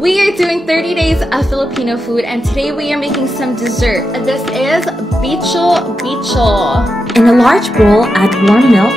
We are doing 30 days of Filipino food and today we are making some dessert. This is bicho bicho. In a large bowl, add warm milk,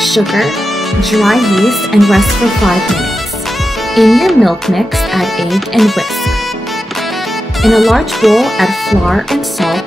sugar, dry yeast, and rest for 5 minutes. In your milk mix, add egg and whisk. In a large bowl, add flour and salt,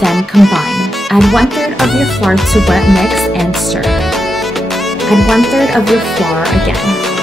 then combine. Add one third of your flour to wet mix and stir. Add one third of your flour again.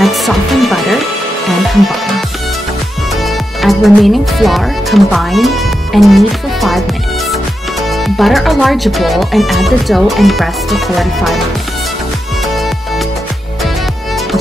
Add softened butter and combine. Add remaining flour, combine, and knead for 5 minutes. Butter a large bowl and add the dough and rest for 45 minutes.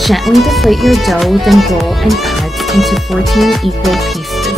Gently deflate your dough, then roll and cut into 14 equal pieces.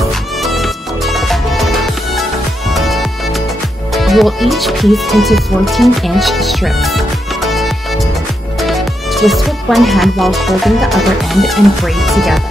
Roll each piece into 14-inch strips. Twist with one hand while holding the other end and braid together.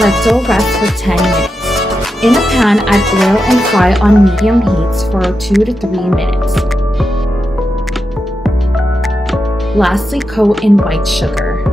Let dough rest for 10 minutes. In a pan, add oil and fry on medium heat for 2 to 3 minutes. Lastly, coat in white sugar.